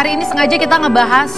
Hari ini sengaja kita ngebahas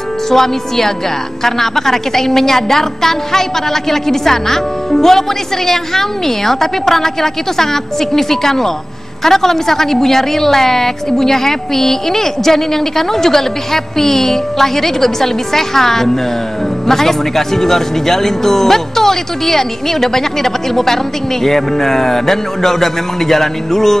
suami siaga. Karena apa? Karena kita ingin menyadarkan hai para laki-laki di sana, walaupun istrinya yang hamil, tapi peran laki-laki itu sangat signifikan loh. Karena kalau misalkan ibunya rileks, ibunya happy, ini janin yang dikandung juga lebih happy, lahirnya juga bisa lebih sehat. Bener. Terus Makanya- komunikasi juga harus dijalin tuh. Betul itu dia nih. Ini udah banyak nih dapat ilmu parenting nih. Iya bener. Dan udah udah memang dijalanin dulu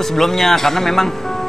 sebelumnya karena memang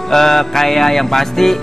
eh, kayak yang pasti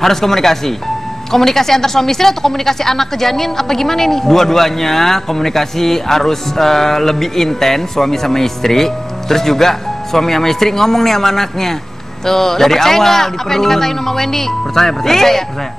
harus komunikasi. Komunikasi antar suami istri atau komunikasi anak ke janin apa gimana nih? Dua-duanya komunikasi harus eh, lebih intens suami sama istri. Terus juga suami sama istri ngomong nih sama anaknya. Tuh, lo Dari percaya awal nggak di apa yang dikatain sama Wendy? Percaya percaya. Percaya. percaya.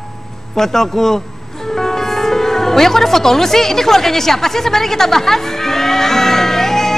Fotoku. Oh ya kok ada foto lu sih? Ini keluarganya siapa sih sebenarnya kita bahas?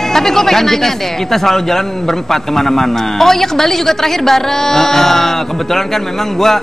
Tapi gue pengen Kan kita, nanya deh. kita selalu jalan berempat ke mana-mana. Oh iya ke Bali juga terakhir bareng. Eh, eh, kebetulan kan memang gua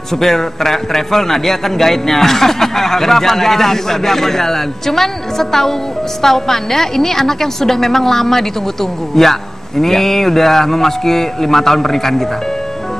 supir tra- travel, nah dia kan guide-nya. Kerja lah kita sana. jalan? Cuman setahu setahu Panda ini anak yang sudah memang lama ditunggu-tunggu. Ya, ini udah memasuki lima tahun pernikahan kita.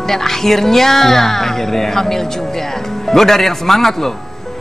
Dan akhirnya, Iya, akhirnya. hamil juga. Gue dari yang semangat loh.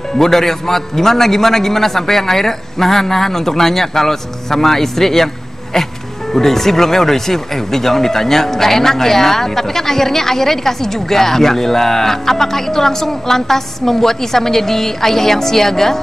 Gue dari yang semangat gimana gimana gimana sampai yang akhirnya nahan nahan untuk nanya kalau sama istri yang eh udah isi belum ya udah isi eh udah jangan ditanya Gak enak, nggak ya, gitu. tapi kan akhirnya akhirnya dikasih juga. alhamdulillah Nah, apakah itu langsung lantas membuat Isa menjadi ayah yang siaga?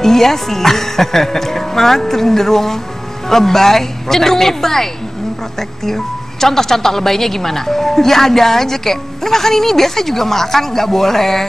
Iya sih. Malah cenderung lebay, Cenderung lebay. hmm, protektif. Contoh-contoh lebaynya gimana? Ya ada aja kayak, ini makan ini biasa juga makan nggak boleh.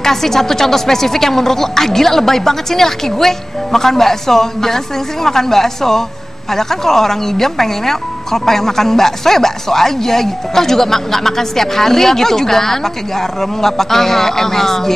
Kasih satu contoh spesifik yang menurut lu, ah gila lebay banget sih ini laki gue. Makan bakso, jangan sering-sering makan bakso. Padahal kan kalau orang ngidam pengennya kalau pengen makan bakso ya bakso aja gitu kan. Toh juga ma- nggak makan setiap hari iya, gitu toh juga kan. nggak pakai garam, nggak pakai Aha, aha. MSG,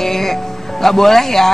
nggak boleh ya.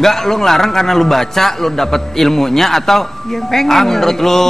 Nggak lu ngelarang karena lu baca lu dapet ilmunya atau Ya pengen. ah menurut lu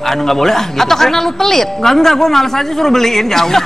anu nggak boleh ah gitu Atau karena lu pelit? Enggak, enggak, gue malas aja suruh beliin jauh.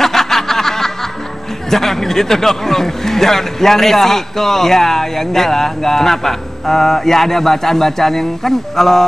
jangan gitu dong lu jangan ya enggak. resiko Ya, ya enggak Ya, lah, enggak. kenapa? Eh, ya ada bacaan-bacaan yang kan kalau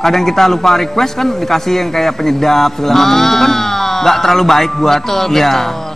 kadang kita lupa request kan dikasih yang kayak penyedap segala macam itu kan nggak terlalu baik buat Betul, Iya. betul.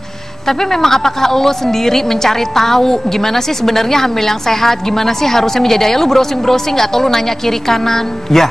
Tapi memang apakah lo sendiri mencari tahu gimana sih sebenarnya hamil yang sehat, gimana sih harusnya menjadi ayah? Lu browsing-browsing nggak atau lu nanya kiri kanan? Ya,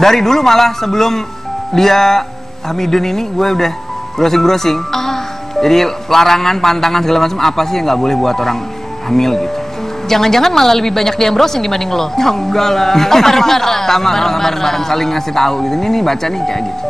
dari dulu malah sebelum dia Hamidun ini gue udah browsing-browsing. Ah, Jadi larangan, pantangan segala macam apa sih yang nggak boleh buat orang hamil gitu. jangan-jangan malah lebih banyak dia yang browsing dibanding lo. Ya enggak lah. Oh, bareng-bareng. Sama bareng-bareng. saling ngasih tahu gitu. Ini nih baca nih kayak gitu.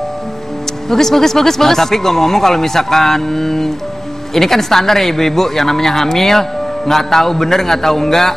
Bagus, bagus, bagus, Nah, bagus. tapi ngomong-ngomong kalau misalkan ini kan standar ya ibu-ibu yang namanya hamil nggak tahu bener nggak tahu enggak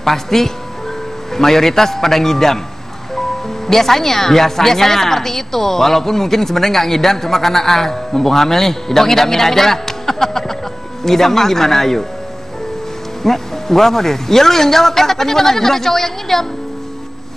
pasti mayoritas pada ngidam biasanya, biasanya seperti itu. walaupun mungkin sebenarnya nggak ngidam cuma karena ah mumpung hamil nih idam Oh, ngidam, idamin ngidam, aja lah ngidamnya Sama gimana ayu Ini gue apa dia? ya lu yang jawab Eh, lah tapi kan gua nanya. ada cowok yang ngidam.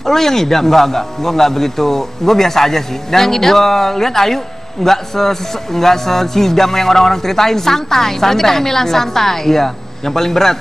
lu yang ngidam Enggak, enggak. Gue enggak begitu. Gue biasa aja sih. Dan Yang ngidam? gue lihat Ayu enggak se, se- enggak sesidam yang orang-orang ceritain sih. Santai, berarti kehamilan relax. santai. Iya. yang paling berat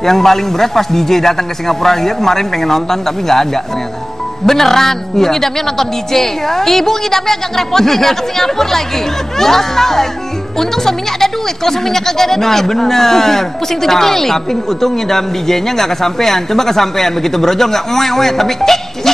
Yang paling berat pas DJ datang ke Singapura dia kemarin pengen nonton tapi nggak ada ternyata. Beneran, Iya. ngidamnya nonton DJ. Iya. Ibu ngidamnya agak ngerepotin ya ke Singapura lagi. Puasa lagi. Untung suaminya ada duit, kalau suaminya kagak ada Nah duit. bener Pusing tujuh Nah, keliling. Tapi untung ngidam DJ-nya nggak kesampean. Coba kesampean begitu brojol nggak uwe uwe Tapi cik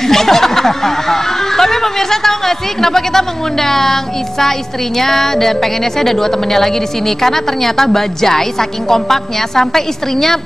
Tapi pemirsa tahu nggak sih kenapa kita mengundang Isa istrinya dan pengennya saya ada dua temennya lagi di sini. Karena ternyata Bajai saking kompaknya sampai istrinya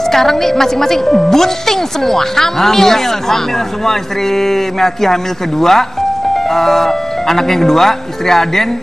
sekarang nih masing-masing bunting semua, hamil, Hamil, semua. Hamil semua. Istri Melki hamil kedua, eh, anak yang kedua istri Aden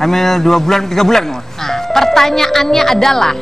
hamil dua bulan tiga bulan. Nah, pertanyaannya adalah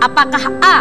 apakah A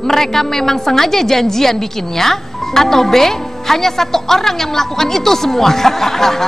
mereka memang sengaja janjian bikinnya atau B hanya satu orang yang melakukan itu semua?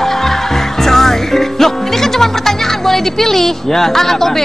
Coy. Loh, ini kan cuma pertanyaan boleh dipilih Ya, A atau silakan. B.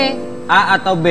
A atau B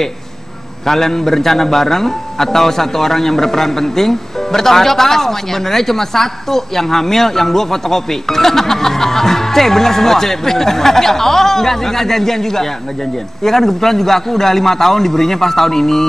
Kalian berencana bareng Atau satu orang yang berperan penting Bertanggung jawab atas Atau semuanya. sebenarnya cuma satu yang hamil Yang dua fotokopi C bener semua. Oh, C, bener semua Enggak, oh. Enggak sih, enggak janjian juga. Ya, nggak janjian Iya kan kebetulan juga aku udah lima tahun diberinya pas tahun ini.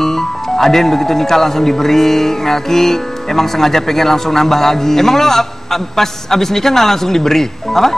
Aden begitu nikah langsung diberi, Melki emang sengaja pengen langsung nambah lagi. Emang lo pas abis nikah nggak langsung diberi? apa?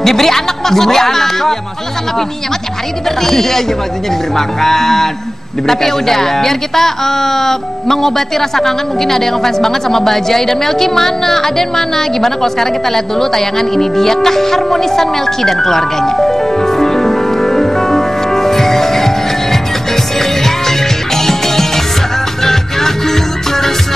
Diberi anak maksudnya Diberi apa? anak. Iya, Kalau maksudnya sama apa? bininya mah tiap hari diberi. Iya, iya maksudnya diberi makan, diberi Tapi ya udah, sayang. biar kita eh, mengobati rasa kangen mungkin ada yang fans banget sama Bajai dan Melki mana, Aden mana. Gimana kalau sekarang kita lihat dulu tayangan ini dia keharmonisan Melki dan keluarganya.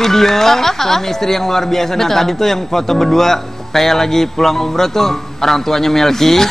Video suami istri yang luar biasa. Nah Betul. tadi tuh yang foto berdua kayak lagi pulang umroh tuh orang tuanya Melki.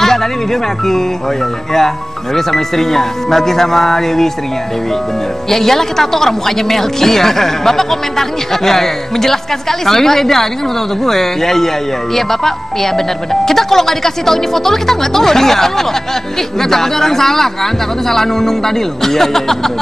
Enggak, tadi video Melki. oh iya iya. Ya, Melki sama istrinya. Melki sama Dewi istrinya. Dewi bener. ya iyalah kita tahu orang mukanya Melki. Iya. Bapak komentarnya Iya, iya, iya. menjelaskan sekali Kalau sih, ini Pak. beda, ini kan foto-foto gue. Iya iya iya. Iya bapak, iya benar-benar. Kita kalau nggak dikasih tahu ini foto lu, kita nggak tahu loh ini Iya. foto lu loh. Ih, takutnya orang salah kan, takutnya salah nunung tadi loh. Iya iya betul.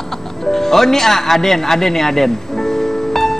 Oh ini ah, Aden, Aden nih Aden.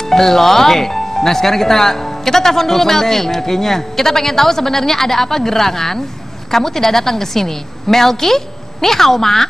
belum. Oke. Nah sekarang kita Kita telepon dulu telepon Melki. deh Melkinya. Kita pengen tahu sebenarnya ada apa gerangan kamu tidak datang ke sini. Melki, nih hao ma.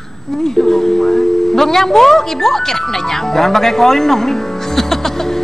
Belum nyambung, ibu kira udah nyambung. Jangan pakai koin dong nih.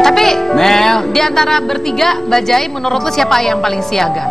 Tapi Mel. di antara bertiga, Bajai menurut lu siapa yang paling siaga?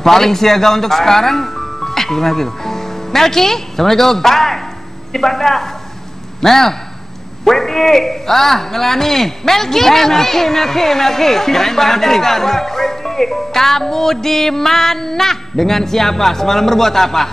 Paling siaga untuk sekarang eh gimana gitu? Melki, Assalamualaikum. Hai, si Banda, Mel. Wendy, Ah Melani. Melki, Melki. Melki, Melki. Melki. Kamu di mana? Dengan siapa? Semalam berbuat apa?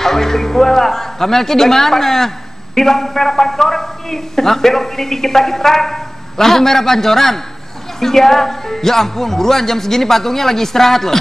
Sama istri gue lah. Kak Melki di mana? Di lampu merah pancoran. Hah? Belok kiri dikit lagi terang. Lampu merah pancoran. Iya. Ya ampun, buruan jam segini patungnya lagi istirahat loh.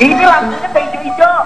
Ini lampunya kayak hijau-hijau.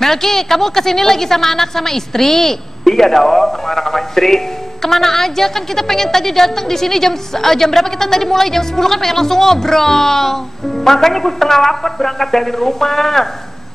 Melki, kamu ke sini lagi sama anak sama istri. Iya dong, sama anak sama istri. Ke mana aja kan kita pengen tadi datang di sini jam eh, jam berapa kita tadi mulai jam 10 kan pengen langsung ngobrol. Makanya gue setengah delapan berangkat dari rumah.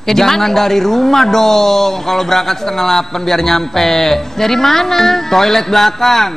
Ya di Jangan mana? dari rumah dong. Kalau berangkat setengah delapan biar nyampe. Dari mana? Toilet belakang.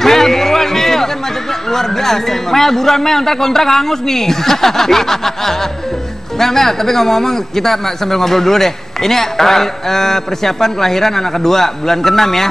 Mel, buruan, Mel. kan macetnya luar biasa. Mel, buruan Mel, ntar kontrak hangus nih. Mel, Mel, tapi ngomong-ngomong kita sambil ngobrol dulu deh. Ini kelahir- eh, persiapan kelahiran anak kedua bulan ke-6 ya.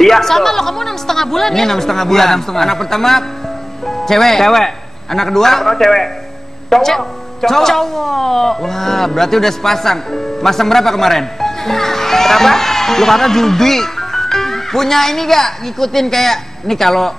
Iya. Sama lo kamu enam setengah bulan Ini ya? enam setengah Iya, bulan. enam setengah. Anak pertama cewek. Cewek. Anak kedua. Anak pertama cewek. Cowok. Ce- Cowok. Cowok. Wah, berarti udah sepasang. Masang berapa kemarin? Kenapa? Lu kata judi. Punya ini gak ngikutin kayak nih kalau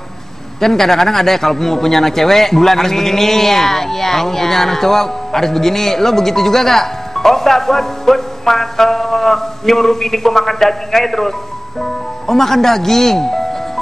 kan kadang-kadang ada ya kalau mau punya anak cewek Bulan harus ini. begini. Iya, iya, kalau iya. punya anak cowok harus begini. Lo begitu juga gak? Oh enggak, gue gue cuma eh, nyuruh bini gue makan daging aja terus. Oh makan daging.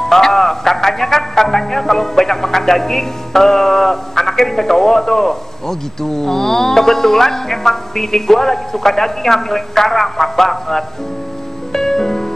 Eh, katanya kan katanya kalau banyak makan daging eh, anaknya bisa cowok tuh. Oh gitu. Oh. Kebetulan emang bini gue lagi suka daging hamil yang sekarang pas banget.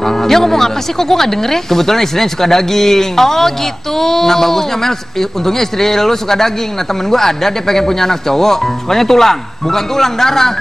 Dia ngomong apa sih kok gue gak denger ya? Kebetulan istrinya suka daging. Oh gitu. Nah bagusnya Mel, untungnya istri lu suka daging. Nah temen gue ada dia pengen punya anak cowok, Sukanya tulang. bukan tulang darah.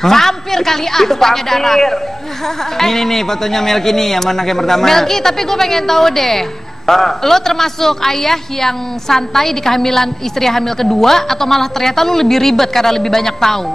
Vampir kali ah, Itu sukanya darah. vampir. Ini nih fotonya Melki nih yang anak yang pertama. Melki, tapi gue pengen tahu deh. Ah, Lo termasuk ayah yang santai di kehamilan istri hamil kedua atau malah ternyata lo lebih ribet karena lebih banyak tahu?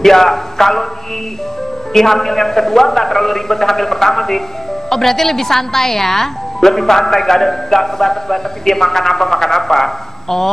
ya kalau di di hamil yang kedua nggak terlalu ribet di hamil pertama sih. Oh berarti lebih santai ya? Lebih santai, nggak ada nggak kebatas-batasin dia makan apa makan apa.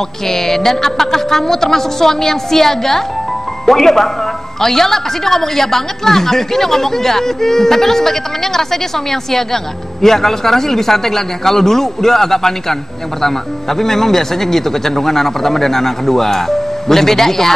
Oke, dan apakah kamu termasuk suami yang siaga? Oh iya banget. Oh iyalah, pasti dia ngomong iya banget lah, nggak mungkin dia ngomong enggak. Tapi lo sebagai temennya ngerasa dia suami yang siaga nggak? Iya, kalau sekarang sih lebih santai ngeliatnya. Kalau dulu dia agak panikan yang pertama. Tapi memang biasanya gitu kecenderungan anak pertama dan anak kedua. Gua Udah beda gitu ya?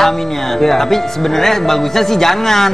Iya. Tapi sebenarnya bagusnya sih jangan.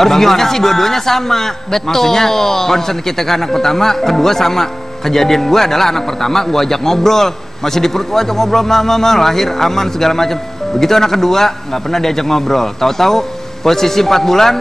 Harus gimana? sih dua-duanya sama. Betul. Maksudnya concern kita ke anak pertama, kedua sama. Kejadian gue adalah anak pertama gue ajak ngobrol, masih di perut gue ajak ngobrol mama mama lahir aman segala macam. Begitu anak kedua nggak pernah diajak ngobrol. Tahu-tahu posisi 4 bulan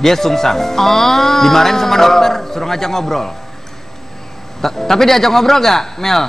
dia sungsang. Oh. Dimarahin sama dokter, suruh ngajak ngobrol. Ta- tapi diajak ngobrol gak, Mel?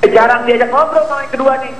Eh, jarang diajak ngobrol sama yang kedua nih.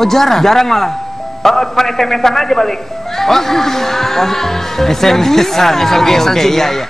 Oh jarang. Jarang malah. Oh, cuma SMS-an aja balik. Oh, SMS-an. Oke oke iya iya.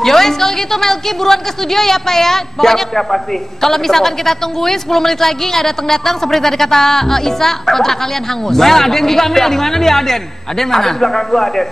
Ya wes kalau gitu Melki buruan ke studio ya Pak ya. Pokoknya Siap, siap pasti. kalau misalkan kita tungguin 10 menit lagi nggak datang-datang seperti tadi kata eh, Isa, kontrak kalian hangus. Mel, Aden Oke? juga Mel, di mana dia Aden? Aden mana? di belakang gua, Aden.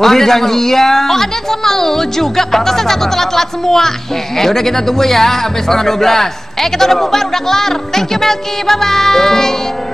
Oh, dia Aden sama lu. janjian. Oh ada sama lo juga, pantesan satu telat-telat semua. Ya udah kita tunggu ya sampai setengah Oke, 12. Eh kita udah bubar, udah kelar. Thank you Melki, bye-bye.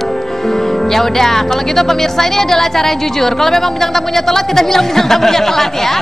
Ya udah, kalau gitu pemirsa ini adalah cara yang jujur. Kalau memang bintang tamunya telat, kita bilang bintang tamunya telat ya.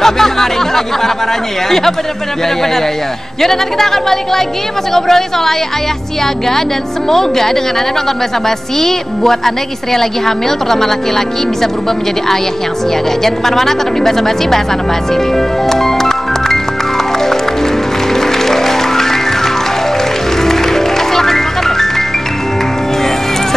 Tapi hari ini lagi parah-parahnya ya. Iya benar benar Iya, benar iya, benar. iya, iya. Yaudah nanti kita akan balik lagi masih ngobrolin soal ayah-ayah siaga dan semoga dengan anda nonton bahasa basi buat anda yang istrinya lagi hamil terutama laki-laki bisa berubah menjadi ayah yang siaga. Jangan ke mana-mana tetap di bahasa basi bahasa bahas ini.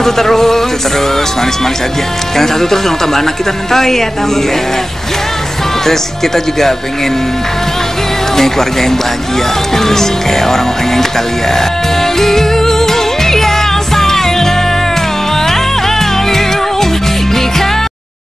Satu terus. Itu terus manis-manis aja. Yang satu terus dong tambah anak kita nanti. Oh iya, tambah Iya. banyak. Terus kita juga pengen punya keluarga yang bahagia. Terus kayak orang-orang yang kita lihat